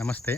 ನಮಸ್ತೆ.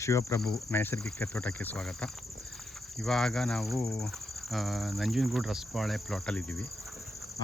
ಶಿವಪ್ರಭು ನೈಸರ್ಗಿಕ ತೋಟಕ್ಕೆ ಸ್ವಾಗತ. ಇವಾಗ ನಾವು ನಂಜನಗೂಡು ರಸಬಾಳೆ ಪ್ಲಾಟಲ್ಲಿದ್ದೀವಿ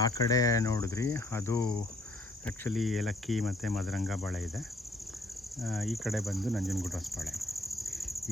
ಆ ಕಡೆ ನೋಡಿದ್ರಿ, ಅದು ಆ್ಯಕ್ಚುಲಿ ಏಲಕ್ಕಿ ಮತ್ತು ಮದರಂಗ ಬಾಳೆ ಇದೆ. ಈ ಕಡೆ ಬಂದು ನಂಜನಗೂಡು ರಸಬಾಳೆ.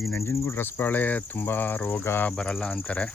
ಈ ನಂಜನಗೂಡು ರಸಬಾಳೆ ತುಂಬ ರೋಗ ಬರಲ್ಲ ಅಂತಾರೆ.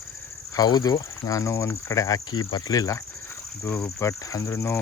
ಹೌದು, ನಾನು ಒಂದು ಕಡೆ ಹಾಕಿ ಬರಲಿಲ್ಲ. ಇದು ಬಟ್ ಅಂದ್ರೂ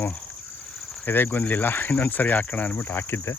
ಎದೆಗೊಂದಲಿಲ್ಲ ಇನ್ನೊಂದು ಸರಿ ಹಾಕೋಣ ಅಂದ್ಬಿಟ್ಟು ಹಾಕಿದ್ದೆ.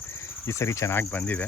ಈ ಸರಿ ಚೆನ್ನಾಗಿ ಬಂದಿದೆ.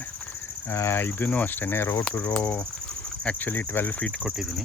ಇದೂ ಅಷ್ಟೇ row to row actually twelve feet ಕೊಟ್ಟಿದ್ದೀನಿ.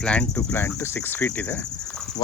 Plant to plant six feet ಇದೆ.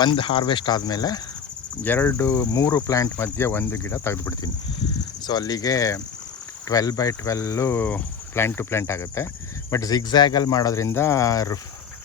ಒಂದು ಹಾರ್ವೆಸ್ಟ್ ಆದಮೇಲೆ ಎರಡು, ಮೂರು ಪ್ಲ್ಯಾಂಟ್ ಮಧ್ಯೆ ಒಂದು ಗಿಡ ತೆಗೆದುಬಿಡ್ತೀನಿ. ಸೊ ಅಲ್ಲಿಗೆ twelve by twelve plant to plant ಆಗುತ್ತೆ. ಬಟ್ ಝಿಗ್ಝ್ಯಾಗಲ್ಲಿ ಮಾಡೋದ್ರಿಂದ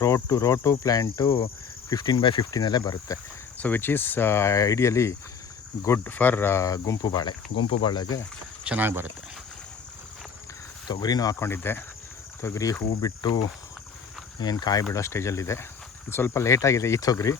row to row to plant fifteen by ಫಿಫ್ಟೀನಲ್ಲೇ ಬರುತ್ತೆ. So which is ideally good for ಗುಂಪು ಬಾಳೆ. ಗುಂಪು ಬಾಳೆಗೆ ಚೆನ್ನಾಗಿ ಬರುತ್ತೆ. ತೊಗರಿನೂ ಹಾಕ್ಕೊಂಡಿದ್ದೆ. ತೊಗರಿ ಹೂ ಬಿಟ್ಟು ಏನು ಕಾಯಿ ಬಿಡೋ ಸ್ಟೇಜಲ್ಲಿದೆ. ಇದು ಸ್ವಲ್ಪ ಲೇಟಾಗಿದೆ ಈ ತೊಗರಿ.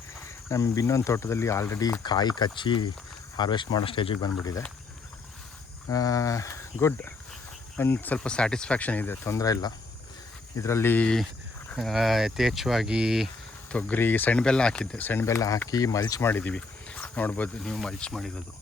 ನಮ್ಮ ಇನ್ನೊಂದು ತೋಟದಲ್ಲಿ ಆಲ್ರೆಡಿ ಕಾಯಿ ಕಚ್ಚಿ ಹಾರ್ವೆಸ್ಟ್ ಮಾಡೋ ಸ್ಟೇಜಿಗೆ ಬಂದುಬಿಟ್ಟಿದೆ. ಗುಡ್ ಒಂದು ಸ್ವಲ್ಪ ಸ್ಯಾಟಿಸ್ಫ್ಯಾಕ್ಷನ್ ಇದೆ, ತೊಂದರೆ ಇಲ್ಲ. ಇದರಲ್ಲಿ ಯಥೇಚ್ಛವಾಗಿ ತೊಗರಿ ಸೆಣಬೆಲ್ಲ ಹಾಕಿದ್ದೆ. ಸೆಣಬೆಲ್ಲ ಹಾಕಿ ಮಲ್ಚ್ ಮಾಡಿದ್ದೀವಿ ನೋಡ್ಬೋದು ನೀವು ಮಲ್ಚ್ ಮಾಡಿರೋದು.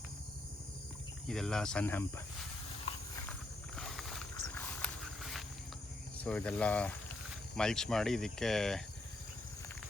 ಇದೆಲ್ಲ ಸನ್ ಹ್ಯಾಂಪ್ ಸೊ ಇದೆಲ್ಲ ಮಲ್ಚ್ ಮಾಡಿ ಇದಕ್ಕೆ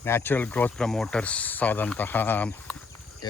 ನ್ಯಾಚುರಲ್ ಗ್ರೋತ್ ಪ್ರಮೋಟರ್ಸ್ ಆದಂತಹ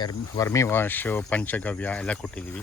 ಎರ್, ವರ್ಮಿ ವಾಶು, ಪಂಚಗವ್ಯ ಎಲ್ಲ ಕೊಟ್ಟಿದ್ದೀವಿ.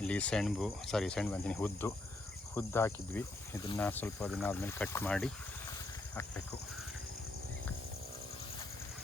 ಇಲ್ಲಿ ಸೆಣಬು ಸಾರಿ ಸೆಣಬು ಅಂತೀನಿ, ಹುದ್ದು. ಹುದ್ದು ಹಾಕಿದ್ವಿ. ಇದನ್ನು ಸ್ವಲ್ಪ ದಿನ ಆದಮೇಲೆ ಕಟ್ ಮಾಡಿ ಹಾಕಬೇಕು.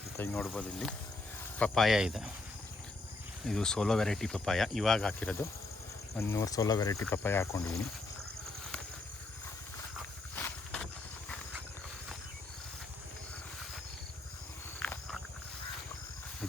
ಜೊತೆಗೆ ನೋಡ್ಬೋದು ಇಲ್ಲಿ. ಪಪಾಯ ಇದೆ. ಇದು ಸೋಲೋ ವೆರೈಟಿ ಪಪಾಯ ಇವಾಗ ಹಾಕಿರೋದು. ಒಂದು ನೂರು ಸೋಲೋ ವೆರೈಟಿ ಪಪಾಯ ಹಾಕ್ಕೊಂಡಿದ್ದೀನಿ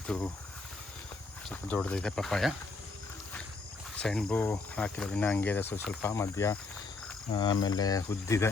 ಇದು ಸ್ವಲ್ಪ ದೊಡ್ಡದಿದೆ ಪಪ್ಪಾಯ. ಸೆಣಬು ಹಾಕಿರೋದಿನ್ನ ಹಂಗೆ ಇದೆ. ಸ್ವಲ್ಪ ಸ್ವಲ್ಪ ಮಧ್ಯ, ಆಮೇಲೆ ಉದ್ದಿದೆ.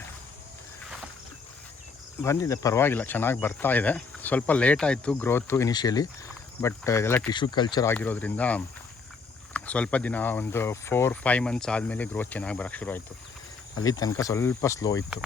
ಬಂದಿದೆ, ಪರವಾಗಿಲ್ಲ. ಚೆನ್ನಾಗಿ ಬರ್ತಾ ಇದೆ. ಸ್ವಲ್ಪ ಲೇಟ್ ಆಯಿತು ಗ್ರೋತು ಇನಿಷಿಯಲಿ ಬಟ್ ಇದೆಲ್ಲ ಟಿಶ್ಯೂ ಕಲ್ಚರ್ ಆಗಿರೋದ್ರಿಂದ ಸ್ವಲ್ಪ ದಿನ ಒಂದು ಫೋರ್ ಫೈವ್ ಮಂತ್ಸ್ ಆದಮೇಲೆ ಗ್ರೋತ್ ಚೆನ್ನಾಗಿ ಬರೋಕ್ಕೆ ಶುರು ಆಯಿತು. ಅಲ್ಲಿ ತನಕ ಸ್ವಲ್ಪ ಸ್ಲೋ ಇತ್ತು.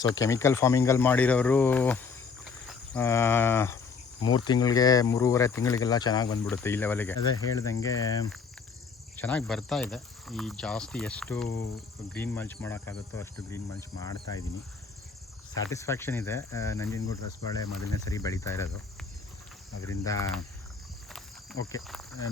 ಸೊ ಕೆಮಿಕಲ್ ಫಾರ್ಮಿಂಗಲ್ಲಿ ಮಾಡಿರೋರು ಮೂರು ತಿಂಗಳಿಗೆ, ಮೂರುವರೆ ತಿಂಗಳಿಗೆಲ್ಲ ಚೆನ್ನಾಗಿ ಬಂದ್ಬಿಡುತ್ತೆ ಈ ಲೆವೆಲಿಗೆ ಅದೇ ಹೇಳ್ದಂಗೆ ಚೆನ್ನಾಗಿ ಬರ್ತಾ ಇದೆ. ಈ ಜಾಸ್ತಿ ಎಷ್ಟು ಗ್ರೀನ್ ಮಲ್ಚ್ ಮಾಡೋಕ್ಕಾಗುತ್ತೋ ಅಷ್ಟು ಗ್ರೀನ್ ಮಲ್ಚ್ ಮಾಡ್ತಾ ಇದ್ದೀನಿ. ಸ್ಯಾಟಿಸ್ಫ್ಯಾಕ್ಷನ್ ಇದೆ. ನಂಜನಗೂಡು ರಸಬಾಳೆ ಮೊದಲನೇ ಸರಿ ಬೆಳೀತಾ ಇರೋದು. ಅದರಿಂದ ಓಕೆ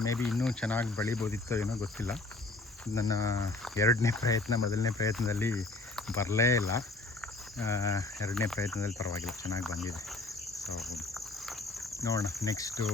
ಮೇ ಬಿ ಇನ್ನೂ ಚೆನ್ನಾಗಿ ಬೆಳಿಬೋದಿತ್ತೋ ಏನೋ ಗೊತ್ತಿಲ್ಲ. ನನ್ನ ಎರಡನೇ ಪ್ರಯತ್ನ, ಮೊದಲನೇ ಪ್ರಯತ್ನದಲ್ಲಿ ಬರಲೇ ಇಲ್ಲ. ಎರಡನೇ ಪ್ರಯತ್ನದಲ್ಲಿ ಪರವಾಗಿಲ್ಲ. ಚೆನ್ನಾಗಿ ಬಂದಿದೆ. ಸೊ ನೋಡೋಣ ನೆಕ್ಸ್ಟು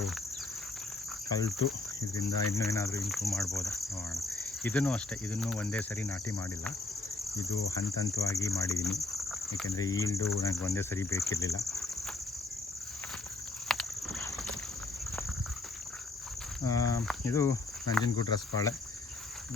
ಕಲಿತು, ಇದರಿಂದ ಇನ್ನೂ ಏನಾದರೂ ಇಂಪ್ರೂವ್ ಮಾಡ್ಬೋದಾ? ನೋಡೋಣ. ಇದನ್ನು ಅಷ್ಟೇ, ಇದನ್ನು ಒಂದೇ ಸರಿ ನಾಟಿ ಮಾಡಿಲ್ಲ. ಇದು ಹಂತ ಹಂತವಾಗಿ ಮಾಡಿದ್ದೀನಿ. ಏಕೆಂದರೆ ಈಲ್ಡು ನನಗೆ ಒಂದೇ ಸರಿ ಬೇಕಿರಲಿಲ್ಲ. ಇದು ನಂಜನಗೂಡು ರಸಬಾಳೆ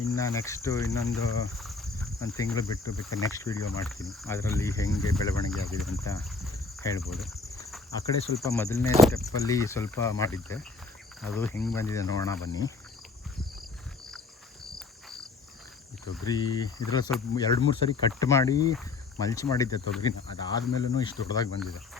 ಇನ್ನು ನೆಕ್ಸ್ಟು ಇನ್ನೊಂದು ಒಂದು ತಿಂಗಳು ಬಿಟ್ಟು ಬಿಟ್ಟು ನೆಕ್ಸ್ಟ್ ವೀಡಿಯೋ ಮಾಡ್ತೀನಿ. ಅದರಲ್ಲಿ ಹೆಂಗೆ ಬೆಳವಣಿಗೆ ಆಗಿದೆ ಅಂತ ಹೇಳ್ಬೋದು. ಆ ಕಡೆ ಸ್ವಲ್ಪ ಮೊದಲನೇ ಸ್ಟೆಪ್ಪಲ್ಲಿ ಸ್ವಲ್ಪ ಮಾಡಿದ್ದೆ. ಅದು ಹೆಂಗೆ ಬಂದಿದೆ ನೋಡೋಣ, ಬನ್ನಿ. ತೊಗರಿ, ಇದರಲ್ಲಿ ಸ್ವಲ್ಪ ಎರಡು ಮೂರು ಸರಿ ಕಟ್ ಮಾಡಿ ಮಲ್ಚ್ ಮಾಡಿದ್ದೆ ತೊಗರಿನ. ಅದಾದಮೇಲೂ ಇಷ್ಟು ದೊಡ್ಡದಾಗಿ ಬಂದಿದೆ.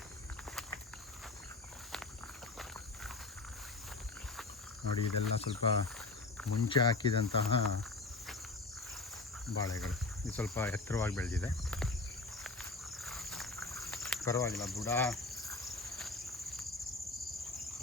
ನೋಡಿ, ಇದೆಲ್ಲ ಸ್ವಲ್ಪ ಮುಂಚೆ ಹಾಕಿದಂತಹ ಬಾಳೆಗಳು. ಇದು ಸ್ವಲ್ಪ ಎತ್ತರವಾಗಿ ಬೆಳೆದಿದೆ. ಪರವಾಗಿಲ್ಲ, ಬುಡ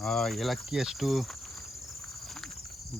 ಆ ಏಲಕ್ಕಿ ಅಷ್ಟು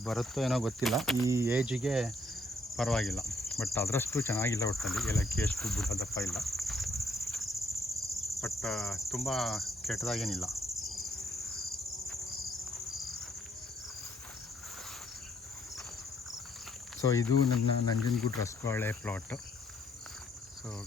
ಬರುತ್ತೋ ಏನೋ ಗೊತ್ತಿಲ್ಲ. ಈ ಏಜಿಗೆ ಪರವಾಗಿಲ್ಲ. ಬಟ್ ಅದರಷ್ಟು ಚೆನ್ನಾಗಿಲ್ಲ ಒಟ್ಟಲ್ಲಿ. ಏಲಕ್ಕಿ ಅಷ್ಟು ಬುಡ ದಪ್ಪ ಇಲ್ಲ ಬಟ್ ತುಂಬ ಕೆಟ್ಟದಾಗೇನಿಲ್ಲ. ಸೊ ಇದು ನನ್ನ ನಂಜನಗೂಡು ರಸಬಾಳೆ ಪ್ಲಾಟ್ ಸೊ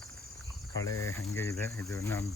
ಕಳೆ ಹಾಗೆ ಇದೆ. ಇದನ್ನು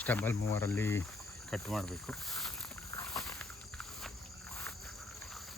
ಸ್ಟಬಲ್ ಮೂವರಲ್ಲಿ ಕಟ್ ಮಾಡಬೇಕು.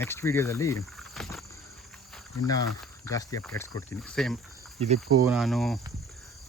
ನೆಕ್ಸ್ಟ್ ವೀಡಿಯೋದಲ್ಲಿ ಇನ್ನು ಜಾಸ್ತಿ ಅಪ್ಡೇಟ್ಸ್ ಕೊಡ್ತೀನಿ. ಸೇಮ್ ಇದಕ್ಕೂ ನಾನು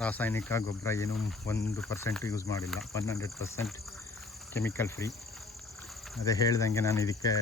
ರಾಸಾಯನಿಕ, ಗೊಬ್ಬರ ಏನು ಒಂದು ಪರ್ಸೆಂಟ್ ಯೂಸ್ ಮಾಡಿಲ್ಲ. One hundred percent chemical free ಅದೇ ಹೇಳ್ದಂಗೆ ನಾನು ಇದಕ್ಕೆ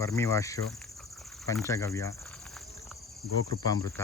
vermiwash, panchagavya, Gokrupamrutha,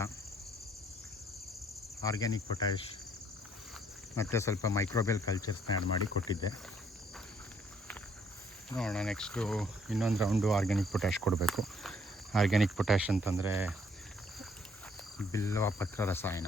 organic potash ಮತ್ತು ಸ್ವಲ್ಪ ಮೈಕ್ರೋಬೆಲ್ ಕಲ್ಚರ್ಸ್ನ ಆ್ಯಡ್ ಮಾಡಿ ಕೊಟ್ಟಿದ್ದೆ. ನೋಡೋಣ ನೆಕ್ಸ್ಟು ಇನ್ನೊಂದು ರೌಂಡು ಆರ್ಗ್ಯಾನಿಕ್ ಪೊಟ್ಯಾಶ್ ಕೊಡಬೇಕು. ಆರ್ಗ್ಯಾನಿಕ್ ಪೊಟ್ಯಾಶ್ ಅಂತಂದರೆ ಬಿಲ್ವ ಪತ್ರ ರಸಾಯನ.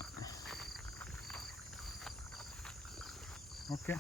ಓಕೆ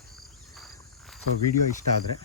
ಸೊ ವಿಡಿಯೋ ಇಷ್ಟ ಆದರೆ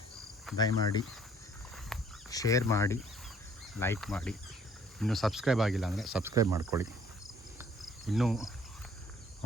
ದಯಮಾಡಿ ಶೇರ್ ಮಾಡಿ ಲೈಕ್ ಮಾಡಿ. ಇನ್ನೂ ಸಬ್ಸ್ಕ್ರೈಬ್ ಆಗಿಲ್ಲ ಅಂದರೆ ಸಬ್ಸ್ಕ್ರೈಬ್ ಮಾಡ್ಕೊಳ್ಳಿ. ಇನ್ನೂ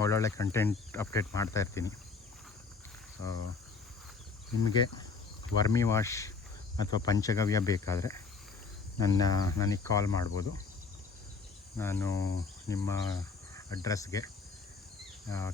ಒಳ್ಳೊಳ್ಳೆ ಕಂಟೆಂಟ್ ಅಪ್ಡೇಟ್ ಮಾಡ್ತಾಯಿರ್ತೀನಿ ನಿಮಗೆ ವರ್ಮಿ ವಾಶ್ ಅಥವಾ ಪಂಚಗವ್ಯ ಬೇಕಾದರೆ ನನ್ನ, ನನಗೆ ಕಾಲ್ ಮಾಡ್ಬೋದು. ನಾನು ನಿಮ್ಮ ಅಡ್ರೆಸ್ಗೆ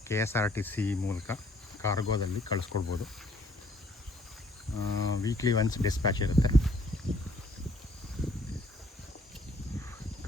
K S R T C ಮೂಲಕ ಕಾರ್ಗೋದಲ್ಲಿ ಕಳಿಸ್ಕೊಡ್ಬೋದು. ವೀಕ್ಲಿ ಒನ್ಸ್ ಡಿಸ್ಪ್ಯಾಚ್ ಇರುತ್ತೆ.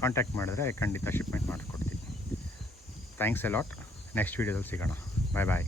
ಕಾಂಟ್ಯಾಕ್ಟ್ ಮಾಡಿದ್ರೆ ಖಂಡಿತ ಶಿಪ್ಮೆಂಟ್ ಮಾಡಿಸ್ಕೊಡ್ತೀನಿ ಥ್ಯಾಂಕ್ಸ್ ಎ ಲಾಟ್ ನೆಕ್ಸ್ಟ್ ವೀಡಿಯೋದಲ್ಲಿ ಸಿಗೋಣ. ಬಾಯ್ ಬಾಯ್